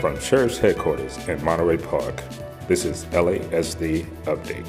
From Sheriff's Headquarters in Monterey Park, this is LASD Update.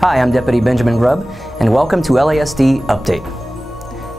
Hi, I'm Deputy Benjamin Grubb, and welcome to LASD Update.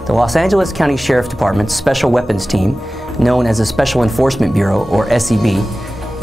The Los Angeles County Sheriff Department's Special Weapons Team, known as the Special Enforcement Bureau, or SEB,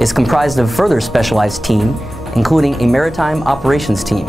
is comprised of further specialized team, including a Maritime Operations Team.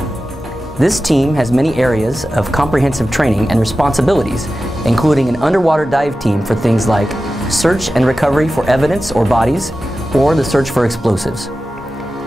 This team has many areas of comprehensive training and responsibilities, including an underwater dive team for things like search and recovery for evidence or bodies, or the search for explosives.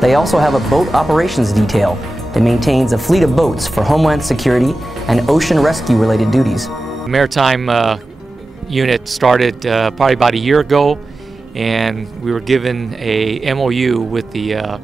They also have a boat operations detail that maintains a fleet of boats for homeland security and ocean rescue related duties. Maritime uh, unit started uh, probably about a year ago, and we were given a MOU with the uh,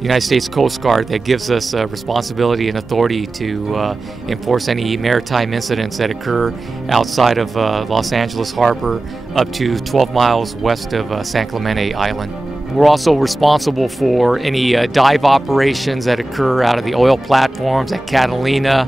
United States Coast Guard that gives us uh, responsibility and authority to uh, enforce any maritime incidents that occur outside of uh, Los Angeles Harbor up to 12 miles west of San Clemente Island. We're also responsible for any uh, dive operations that occur out of the oil platforms at Catalina,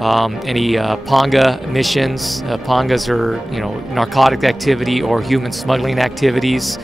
um, any uh, panga missions. pangas are, you know, narcotic activity or human smuggling activities.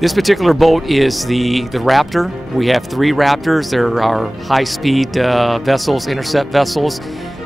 This particular boat is the, the Raptor. We have three Raptors. They're our high-speed uh, vessels, intercept vessels.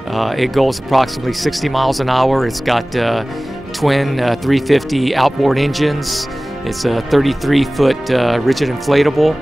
Uh, it goes approximately 60 miles an hour. It's got uh, twin uh, 350 outboard engines. It's a 33-foot uh, rigid inflatable.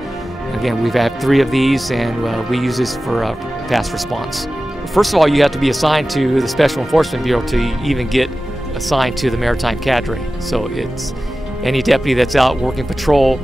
Again, we've had three of these, and uh, we use this for fast response. First of all, you have to be assigned to the Special Enforcement Bureau to even get assigned to the Maritime Cadre. So it's any deputy that's out working patrol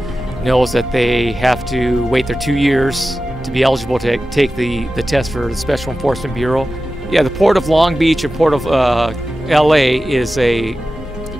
knows that they have to wait their two years to be eligible to take the, the test for the Special Enforcement Bureau. Yeah, the Port of Long Beach and Port of uh, LA is a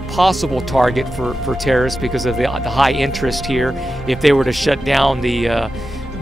possible target for, for terrorists because of the, the high interest here. If they were to shut down the uh,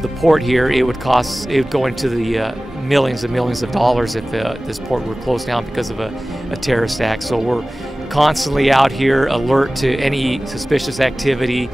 the port here, it would cost it would go into the uh, millions and millions of dollars if uh, this port were closed down because of a, a terrorist act. So we're constantly out here alert to any suspicious activity.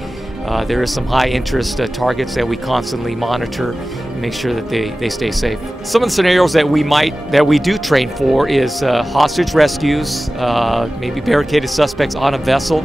Uh, there is some high interest uh, targets that we constantly monitor and make sure that they, they stay safe. Some of the scenarios that we might that we do train for is uh, hostage rescues, uh, maybe barricaded suspects on a vessel,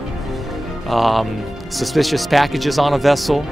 um, suspicious packages on a vessel,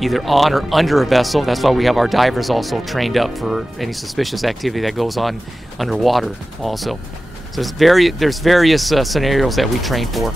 either on or under a vessel. That's why we have our divers also trained up for any suspicious activity that goes on underwater also. So there's, very, there's various uh, scenarios that we train for.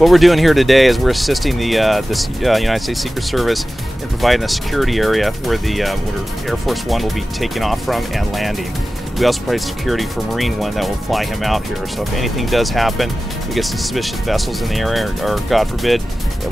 What we're doing here today is we're assisting the uh, uh, United States Secret Service in providing a security area where the uh, where Air Force One will be taking off from and landing. We also provide security for Marine One that will fly him out here. So if anything does happen, we get some suspicious vessels in the area, or, or God forbid,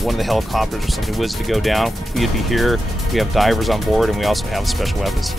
one of the helicopters or something was to go down, we'd be here. We have divers on board, and we also have special weapons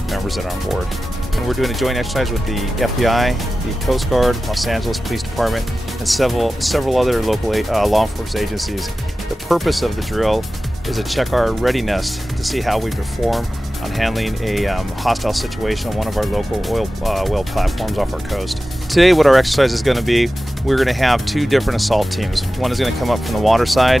members that are on board. And we're doing a joint exercise with the FBI, the Coast Guard, Los Angeles Police Department, and several several other local uh, law enforcement agencies. The purpose of the drill is to check our readiness to see how we perform on handling a um, hostile situation on one of our local oil uh, well platforms off our coast. Today what our exercise is going to be, we're going to have two different assault teams. One is going to come up from the water side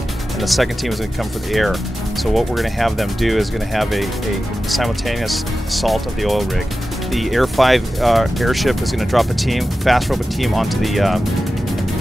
and the second team is going to come from the air. So what we're going to have them do is going to have a, a simultaneous assault of the oil rig. The Air 5 uh, airship is going to drop a team, fast rope a team onto the uh,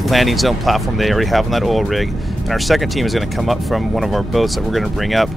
landing zone platform they already have on that oil rig. And our second team is going to come up from one of our boats that we're going to bring up,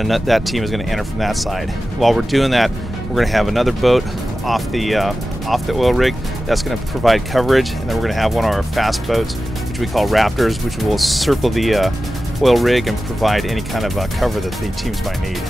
and that team is going to enter from that side. While we're doing that, we're going to have another boat off the uh, off the oil rig that's going to provide coverage, and then we're going to have one of our fast boats, which we call Raptors, which will circle the uh, oil rig and provide any kind of uh, cover that the teams might need.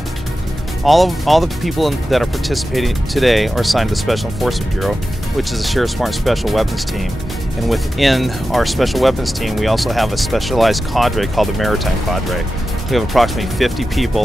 All of all the people in, that are participating today are assigned to the Special Enforcement Bureau, which is a Sheriff's Smart Special Weapons Team. And within our Special Weapons Team, we also have a specialized cadre called the Maritime Cadre. We have approximately 50 people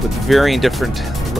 with varying different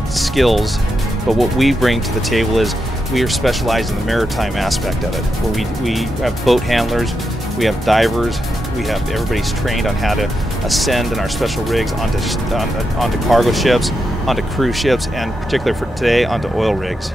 skills, but what we bring to the table is we are specialized in the maritime aspect of it, where we, we have boat handlers, we have divers, we have everybody's trained on how to ascend in our special rigs onto, onto, onto cargo ships, onto cruise ships, and particularly for today, onto oil rigs.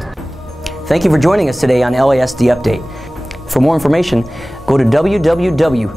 Thank you for joining us today on LASD Update. For more information, go to www.lasd.org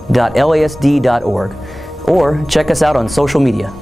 or check us out on social media.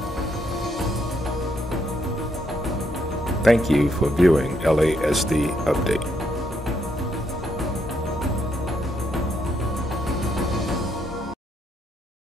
Thank you for viewing LASD Update.